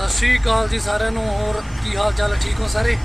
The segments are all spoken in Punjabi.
ਸਤਿ ਸ਼੍ਰੀ ਅਕਾਲ ਜੀ ਸਾਰਿਆਂ ਨੂੰ ਹੋਰ ਕੀ ਹਾਲ ਚਾਲ? ਠੀਕ ਹੋ ਸਾਰੇ?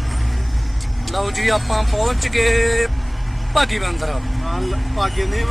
ਲਓ ਜੀ ਆਪਾਂ ਪਹੁੰਚ ਗਏ ਭਾਗੀ ਬੰਦਰ। ਭਾਗੇ ਨੇ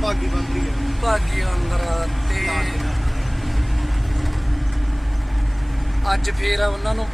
ਭਾਗੀ ਬਣ ਰਹੀ ਹੈ ਭਾਗੀ ਬੰਦਰ ਤੇ ਅੱਜ ਫੇਰ ਉਹਨਾਂ ਨੂੰ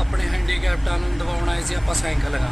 ਆਪਣੇ ਹੈਂਡੀਕੈਪਟਾਂ ਨੂੰ ਦਵਾਉਣ ਆਏ ਸੀ ਆਪਾਂ ਸਾਈਕਲ ਲਗਾ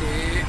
ਤੇ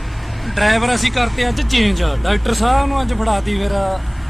ਡਰਾਈਵਰ ਅਸੀਂ ਕਰਤੇ ਅੱਜ ਚੇਂਜ ਡਾਕਟਰ ਸਾਹਿਬ ਨੂੰ ਅੱਜ ਫੜਾਤੀ ਫਿਰ।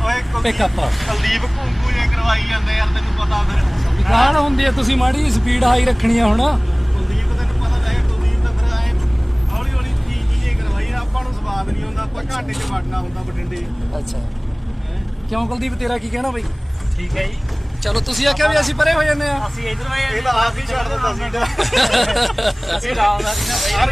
ਓਏ up. ਕੁਲਦੀਪ ਘੁੰਗੂ ਜੇ ਕਰਵਾਈ ਜਾਂਦੇ ਯਾਰ ਤੈਨੂੰ ਪਤਾ ਫਿਰ। ਗਾਲ ਹੁੰਦੀ ਹੈ ਤੁਸੀਂ ਮਾੜੀ ਸਪੀਡ ਹਾਈ ਰੱਖਣੀ ਆ ਹੁਣ। ਕੁਲਦੀਪ ਤੈਨੂੰ ਪਤਾ ਹੈ ਕੁਲਦੀਪ ਤਾਂ ਫਿਰ ਐ ਹੌਲੀ ਹੌਲੀ ਚੀਜ਼ ਜੇ ਕਰਵਾਈ ਆਪਾਂ ਨੂੰ ਸਵਾਦ ਨਹੀਂ ਆਉਂਦਾ ਆਪਾਂ ਘਾਟੇ 'ਚ ਵੜਨਾ ਹੁੰਦਾ ਬਠਿੰਡੇ। ਅੱਛਾ। ਕਿਉਂ ਕੁਲਦੀਪ ਤੇਰਾ ਕੀ ਕਹਿਣਾ ਬਈ? ਠੀਕ ਹੈ ਜੀ। ਚਲੋ ਤੁਸੀਂ ਆਖਿਆ ਵੀ ਅਸੀਂ ਪਰੇ ਹੋ ਜਾਂਦੇ ਆ। ਅਸੀਂ ਇਧਰ ਆਏ ਇਹ ਤਾਂ ਆਪ ਹੀ ਛੱਡ ਦਿੰਦਾ ਸੀ ਅਸੀਂ ਨਾ ਤਾਂ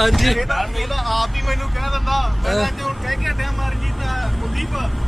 ਹਾਂਜੀ। ਇਹ ਤਾਂ ਇਹ ਤਾਂ ਆਪ ਹੀ ਮੈਨੂੰ ਕਹਿ ਦਿੰਦਾ ਮੈਂ ਤਾਂ ਹੁਣ ਕਹਿ ਕੇ ਹਟਿਆ ਕੁਲਦੀਪ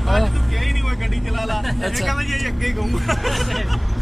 ਅੱਜ ਤੂੰ ਕਿਹਾ ਹੀ ਨਹੀਂ ਕੋਈ ਗੱਡੀ ਚਲਾ ਲਾ। ਇਹ ਅੱਛਾ। ਕਹਿੰਦਾ ਜੀ ਇਹ ਅੱਗੇ ਹੀ ਕਹੂੰਗਾ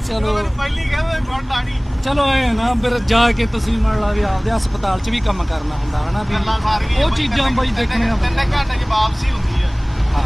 ਚਲੋ। ਮੈਨੂੰ ਪਹਿਲੀ ਕਹਿੰਦਾ ਫੜ ਆਣੀ ਚਲੋ ਐ ਨਾ ਫਿਰ ਜਾ ਕੇ ਤੁਸੀਂ ਮੰਨ ਲਾ ਵੀ ਆਪਦੇ ਹਸਪਤਾਲ 'ਚ ਵੀ ਕੰਮ ਕਰਨਾ ਹੁੰਦਾ ਹਨਾ ਵੀ ਸਾਰੀਆਂ ਉਹ ਚੀਜ਼ਾਂ ਬਈ ਦੇਖਣੀਆਂ ਤਿੰਨ ਪੈਂਦੀਆਂ ਘੰਟੇ 'ਚ ਵਾਪਸੀ ਹੁੰਦੀ ਹੈ ਹਾਂ।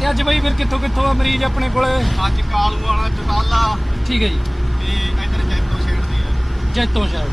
ਤੇ ਅੱਜ ਬਈ ਫਿਰ ਕਿੱਥੋਂ ਕਿੱਥੋਂ ਆ ਮਰੀਜ਼ ਆਪਣੇ ਕੋਲੇ? ਅੱਜ ਕਾਲੂ ਵਾਲਾ ਚਟਾਲਾ। ਠੀਕ ਹੈ ਜੀ। ਤੇ ਇਧਰ ਜੈਤੋ ਛੇੜਦੇ ਜੈਤੋਂ ਸ਼ਾਇਦ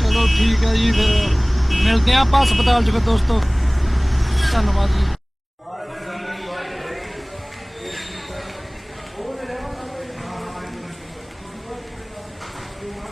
ਚਲੋ ਠੀਕ ਹੈ ਜੀ ਫਿਰ ਮਿਲਦੇ ਆ ਆਪਾਂ ਹਸਪਤਾਲ 'ਚ ਫਿਰ ਦੋਸਤੋ। ਧੰਨਵਾਦ ਜੀ।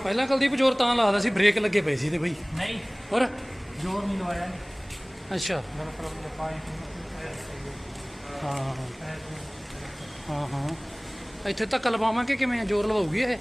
ਪਹਿਲਾਂ ਕੁਲਦੀਪ ਜ਼ੋਰ ਤਾਂ ਲਾਦਾ ਸੀ ਬ੍ਰੇਕ ਲੱਗੇ ਪਏ ਸੀ ਤੇ ਬਈ। ਨਹੀਂ ਹੋਰ? ਜੋਰ ਨਹੀਂ ਲਵਾਇਆ। ਨਹੀਂ ਅੱਛਾ। ਮੇਰਾ ਪ੍ਰੋਬਲਮ ਪਾਏ ਹਾਂ ਹਾਂ। ਹਾਂ ਇੱਥੇ ਧੱਕਾ ਲਵਾਵਾਂਗੇ ਕਿਵੇਂ ਆ? ਜ਼ੋਰ ਲਵਾਉਗੀ ਇਹ?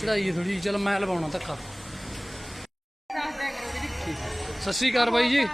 ਚੜਾਈ ਥੋੜੀ ਚਲ ਮੈਂ ਲਵਾਉਣਾ ਧੱਕਾ। ਸਤਿ ਸ਼੍ਰੀ ਅਕਾਲ ਬਾਈ ਜੀ।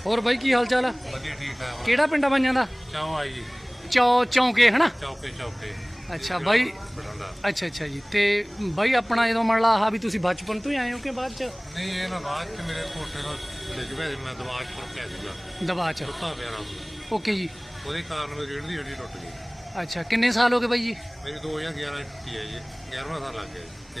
ਹੋਰ ਬਾਈ ਕੀ ਹਾਲ ਚਾਲ ਆ? ਵਧੀਆ ਠੀਕ ਠਾਕ। ਕਿਹੜਾ ਪਿੰਡ ਆ ਬਾਈਆਂ ਦਾ? ਚਾਹ ਆਈ ਜੀ। ਚੌ ਚੌਂਕੇ ਹਨਾ? ਚੌਕੇ ਚੌਕੇ। ਅੱਛਾ ਬਾਈ ਬਟਾਲਾ ਅੱਛਾ ਅੱਛਾ ਜੀ। ਤੇ ਬਾਈ ਆਪਣਾ ਜਦੋਂ ਮੰਨ ਲਾ ਆਹ ਵੀ ਤੁਸੀਂ ਬਚਪਨ ਤੋਂ ਹੀ ਆਏ ਹੋ ਕਿ ਬਾਅਦ ਚ? ਨਹੀਂ ਇਹ ਨਾ ਬਾਅਦ ਚ ਮੇਰੇ ਕੋਠੇ ਤੋਂ ਡਿੱਗ ਪਿਆ ਸੀ ਮੈਂ ਦਿਮਾਗ ਪਰ ਪਿਆ ਸੀਗਾ। ਦਬਾ ਚ। ਟੁੱਟਾ ਪਿਆ ਨਾ। ਓਕੇ ਜੀ। ਉਹਦੇ ਕਾਰਨ ਮੇਰੀ ਰੀੜ ਦੀ ਹੱਡੀ ਟੁੱਟ ਗਈ। ਅੱਛਾ ਕਿੰਨੇ ਸਾਲ ਹੋ ਗਏ ਬਾਈ ਜੀ? ਮੇਰੀ 2011 ਚ ਟੁੱਟੀ ਹੈ। ਜੀ 11ਵਾਂ ਸਾਲ ਲੱਗ ਗਿਆ ਜੀ ਤੇ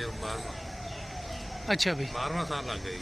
12ਵਾਂ ਅੱਛਾ ਬਈ। 12ਵਾਂ ਸਾਲ ਲੱਗ ਗਿਆ ਜੀ।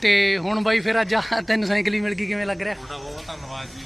ਤੇ ਹੁਣ ਬਾਈ ਫਿਰ ਅੱਜ ਆਹ ਤੈਨੂੰ ਸਾਈਕਲ ਹੀ ਮਿਲ ਗਈ ਕਿਵੇਂ ਲੱਗ ਰਿਹਾ? ਤੁਹਾਡਾ ਬਹੁਤ ਧੰਨਵਾਦ ਜੀ।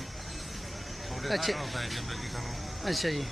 ਤੁਹਾਡੇ ਅੱਛਾ। ਸਾਰਿਆਂ ਨੂੰ ਸਾਈਕਲ ਮਿਲ ਗਈ ਸਾਨੂੰ। ਅੱਛਾ ਜੀ।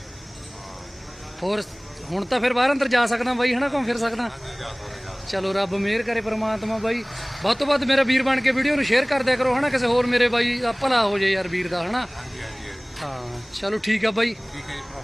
ਹੋਰ ਹੁਣ ਤਾਂ ਫਿਰ ਬਾਹਰ ਅੰਦਰ ਜਾ ਸਕਦਾ ਬਾਈ ਹਨਾ ਘੁੰਮ ਫਿਰ ਸਕਦਾ। ਚਲੋ ਰੱਬ ਮਿਹਰ ਕਰੇ ਪ੍ਰਮਾਤਮਾ ਬਾਈ। ਵੱਧ ਤੋਂ ਵੱਧ ਮੇਰਾ ਵੀਰ ਬਣ ਕੇ ਵੀਡੀਓ ਨੂੰ ਸ਼ੇਅਰ ਕਰ ਦਿਆ ਕਰੋ ਹਨਾ ਕਿਸੇ ਹੋਰ ਮੇਰੇ ਬਾਈ ਭਲਾ ਹੋ ਜਾਏ ਯਾਰ ਵੀਰ ਦਾ ਹਨਾ। ਹਾਂ ਚਲੋ ਠੀਕ ਆ ਬਾਈ। ਠੀਕ ਹੈ ਜੀ ਭਰਾ।